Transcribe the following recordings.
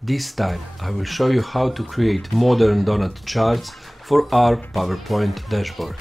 This time I will show you how to create modern donut charts for our PowerPoint dashboard.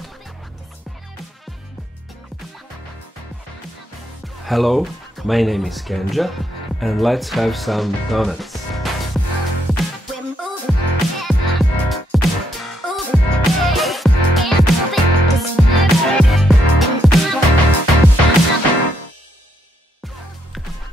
Hello, my name is Skendza and let's have some donuts.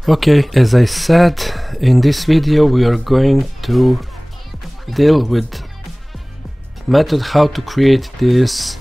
Okay, as I said, in this video we are going to deal with method how to create these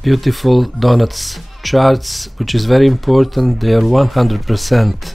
beautiful donuts charts which is very important. They are 100%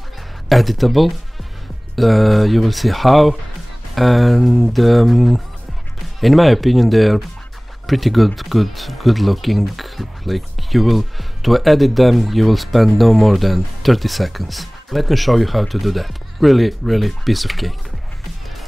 editable. Uh, you will see how. And um, in my opinion they are pretty good good good looking. Like you will to edit them you will spend no more than 30 seconds let me show you how to do that. Really really piece of cake.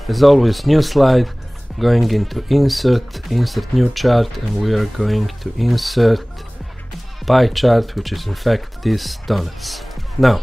As always new slide going into insert insert new chart and we are going to insert pie chart which is in fact these donuts. Now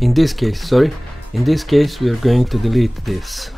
in this case sorry in this case we are going to delete this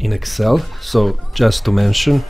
in Excel. So just to mention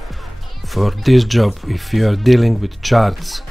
for this job if you are dealing with charts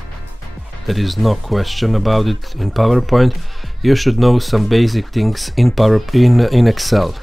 there is no question about it in PowerPoint. You should know some basic things in Power in, in Excel.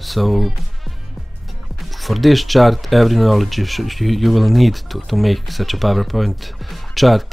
So for this chart every knowledge you, you, you, will need to, to make such a PowerPoint chart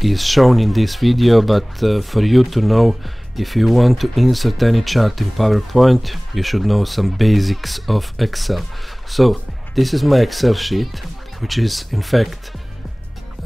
is shown in this video but uh, for you to know if you want to insert any chart in PowerPoint you should know some basics of Excel. So this is my Excel sheet which is in fact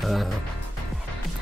uh,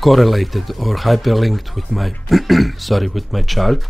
correlated or hyperlinked with my sorry with my chart.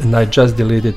And I just deleted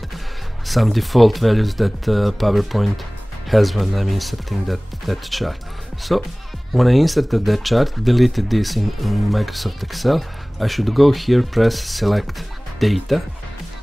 some default values that uh, PowerPoint has when I'm inserting that, that chart. So when I inserted that chart deleted this in, in Microsoft Excel I should go here press select data.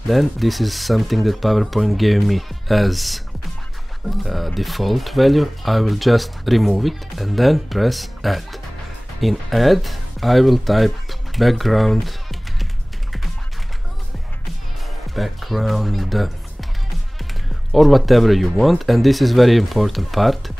Then this is something that PowerPoint gave me as uh, default value. I will just remove it and then press add. In add I will type background background or whatever you want and this is very important part.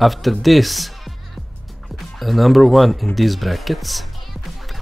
After this uh, number one in these brackets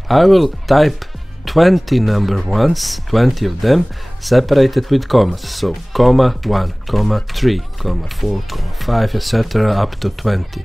I will type 20 number ones 20 of them separated with commas. So comma 1 comma 3 comma 4 comma 5 etc up to 20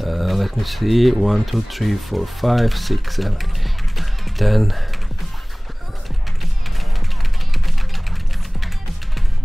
uh, let me see. 1 2 3 4 5 6 7 10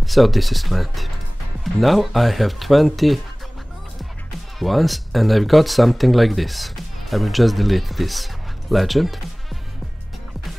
so this is 20 now I have 20 ones and I've got something like this. I will just delete this legend.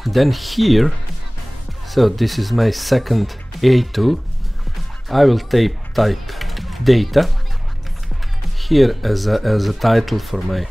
Then here so this is my second A2 I will type type data here as a, as a title for my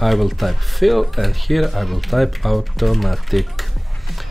I will type fill and here I will type automatic.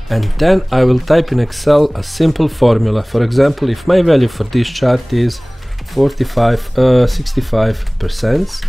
And then I will type in Excel a simple formula. For example if my value for this chart is 45 uh, 65 percent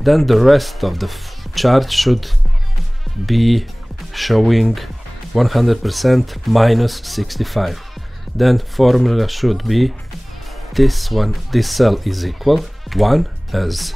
then the rest of the chart should be showing 100% minus 65 then formula should be this one this cell is equal 1 as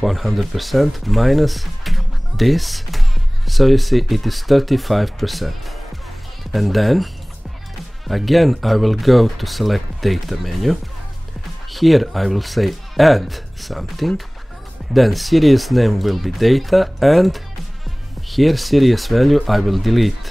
100% minus this. So you see it is 35% and then again I will go to select data menu. Here I will say add something. Then series name will be data and here series value I will delete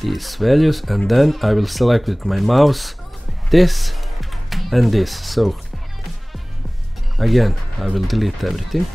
these values. And then I will select with my mouse this and this. So again I will delete everything.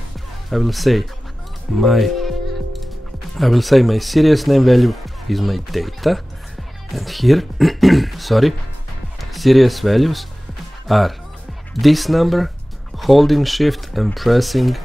I will say my I will say my series name value is my data. And here sorry series values are this number holding shift and pressing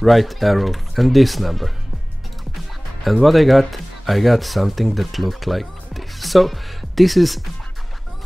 right arrow and this number. And what I got? I got something that looked like this. So this is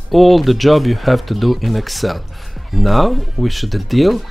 all the job you have to do in Excel. Now we should deal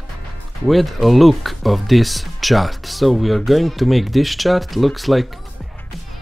with a look of this chart. So we are going to make this chart looks like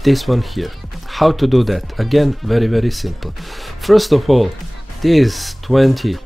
this one here. How to do that? Again very very simple. First of all these 20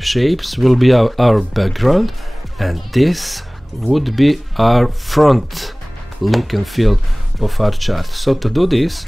shapes will be our, our background and this would be our front look and feel of our chart. So to do this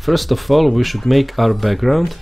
first of all we should make our background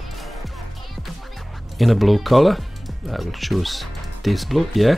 in a blue color. I will choose this blue yeah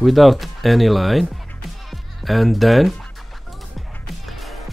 without any line. And then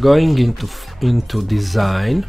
going into into design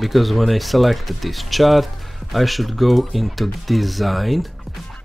because when I selected this chart I should go into design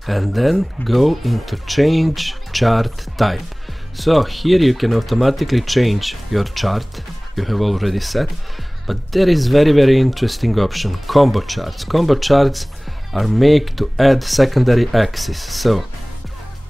and then go into change chart type. So here you can automatically change your chart you have already set but there is very very interesting option combo charts. Combo charts are made to add secondary axis so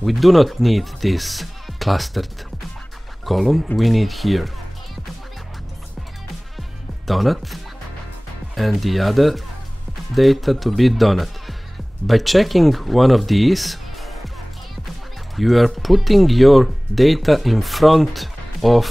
we do not need this clustered column we need here donut and the other data to be donut. By checking one of these you are putting your data in front of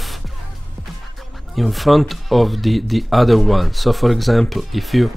in front of the the other one. So for example if you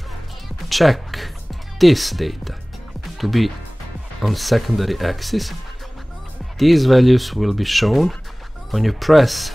check this data to be on secondary axis these values will be shown when you press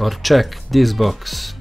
or check this box.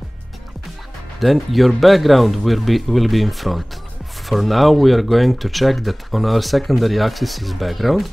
Then your background will be will be in front. For now we are going to check that on our secondary axis is background.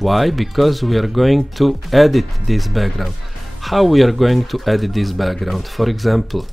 Why? Because we are going to edit this background. How we are going to edit this background? For example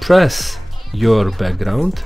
press your background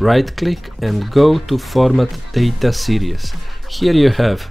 right click and go to format data series. Here you have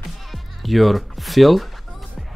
your fill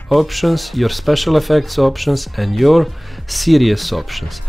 options your special effects options and your series options.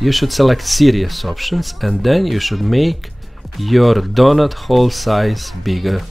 You should select series options and then you should make your donut hole size bigger.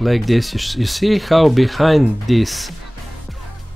Like this you, you see how behind this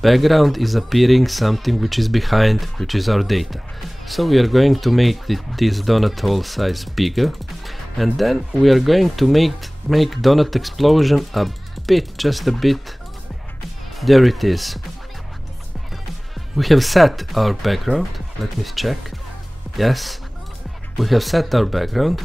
background is appearing something which is behind which is our data so we are going to make the, this donut hole size bigger. And then we are going to make make donut explosion a bit just a bit. There it is. We have set our background. Let me check. Yes. We have set our background.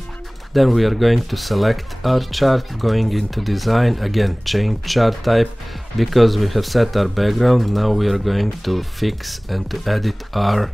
Then we are going to select our chart going into design again change chart type. Because we have set our background now we are going to fix and to edit our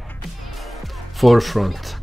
forefront.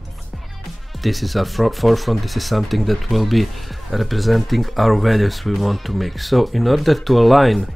This is our forefront. This is something that will be representing our values we want to make. So in order to align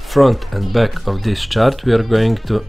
front and back of this chart we are going to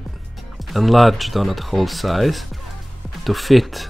enlarge donut hole size to fit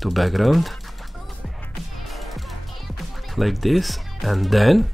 to background like this and then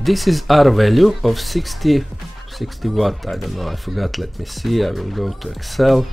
this is our value of 60 60 what. I don't know I forgot. Let me see. I will go to Excel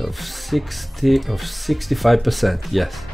of 60 of 65 percent yes.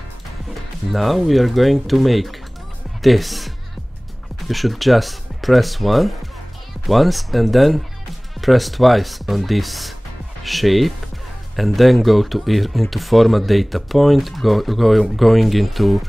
Now we are going to make this. You should just press one once and then press twice on this shape and then go to into format data point go, go going into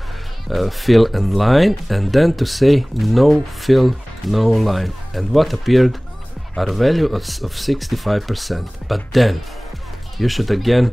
uh, fill and line and then to say no fill no line. And what appeared are value of, of 65% but then you should again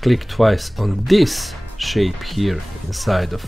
click twice on this shape here inside of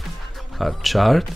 our chart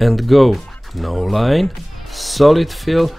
and go no line solid fill.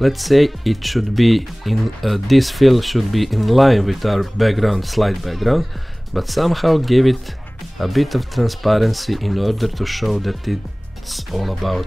Let's say it should be in uh, this fill should be in line with our background slide background but somehow give it a bit of transparency in order to show that it's all about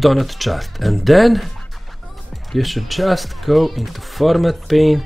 donut chart. And then you should just go into format pane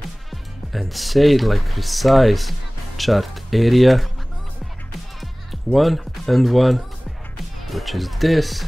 and say like resize chart area. 1 and 1 which is this.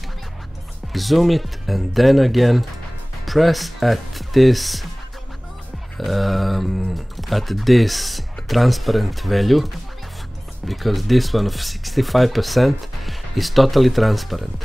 Zoom it and then again press at this um, at this transparent value because this one of 65% is totally transparent.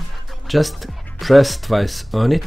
Just press twice on it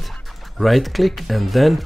right click and then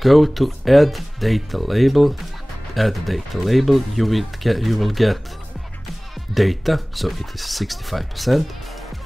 go to add data label. Add data label you will get you will get data so it is 65%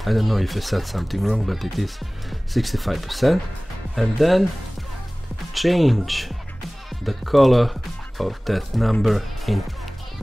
I don't know if I said something wrong but it is 65% and then change the color of that number in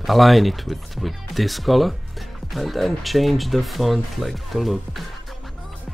align it with with this color. And then change the font like to look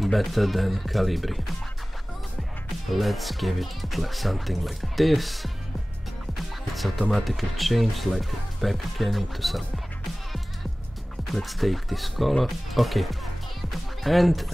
better than Calibri let's give it something like this. It's automatically changed like back again into some let's take this color. Okay. And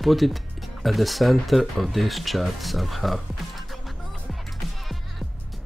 put it at the center of this chart somehow.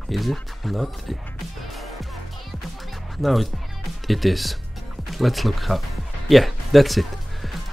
Is it? Not it. Now it, it is. Let's look how. Yeah that's it.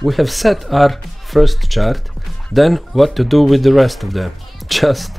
We have set our first chart then what to do with the rest of them? Just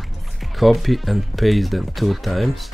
copy and paste them two times.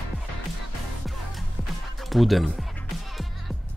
Put them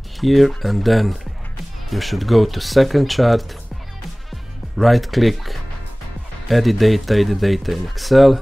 here and then you should go to second chart right click edit data edit data in excel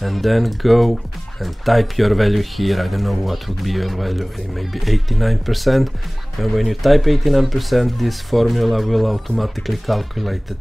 and then go and type your value here. I don't know what would be your value eh, maybe 89% and when you type 89% this formula will automatically calculate it,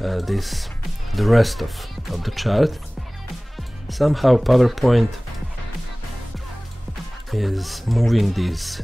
uh, this the rest of, of the chart. Somehow PowerPoint is moving these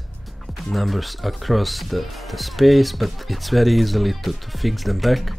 numbers across the, the space but it's very easily to, to fix them back.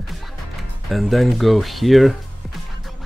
And then go here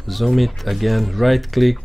zoom it again right click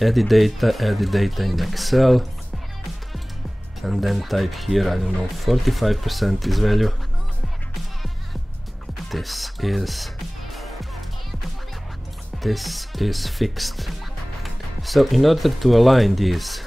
edit data edit data in excel and then type here i don't know 45% is value this is this is fixed. So in order to align these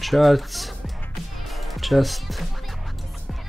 charts just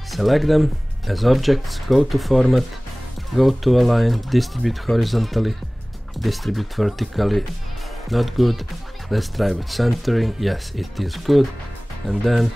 select them as objects go to format go to align distribute horizontally distribute vertically. Not good. Let's try with centering. Yes it is good. And then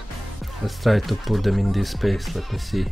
let's try to put them in this space. Let me see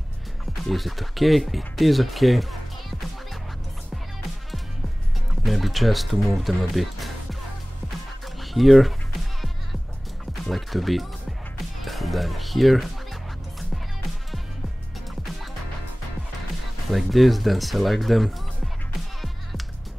is it okay? It is okay. Maybe just to move them a bit here like to be then here. Like this then select them.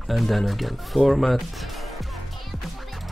And then again format.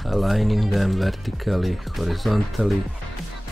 Aligning them vertically horizontally.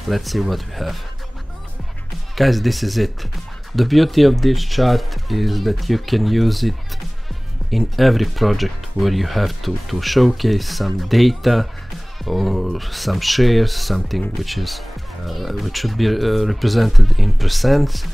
Let's see what we have. Guys this is it the beauty of this chart is that you can use it in every project where you have to, to showcase some data or some shares something which is uh, which should be uh, represented in percents.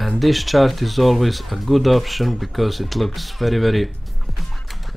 And this chart is always a good option because it looks very very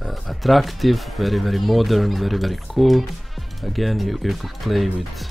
uh, attractive very very modern very very cool. Again you, you could play with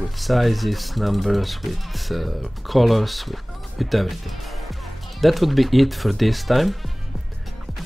with sizes numbers with uh, colors with, with everything that would be it for this time.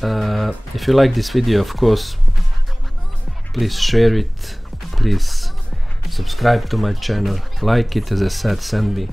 Uh, if you like this video of course please share it. Please subscribe to my channel. Like it as I said send me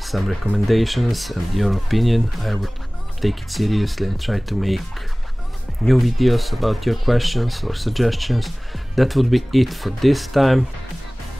some recommendations and your opinion. I would take it seriously and try to make new videos about your questions or suggestions. That would be it for this time.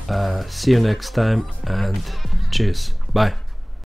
Uh, see you next time and cheers. Bye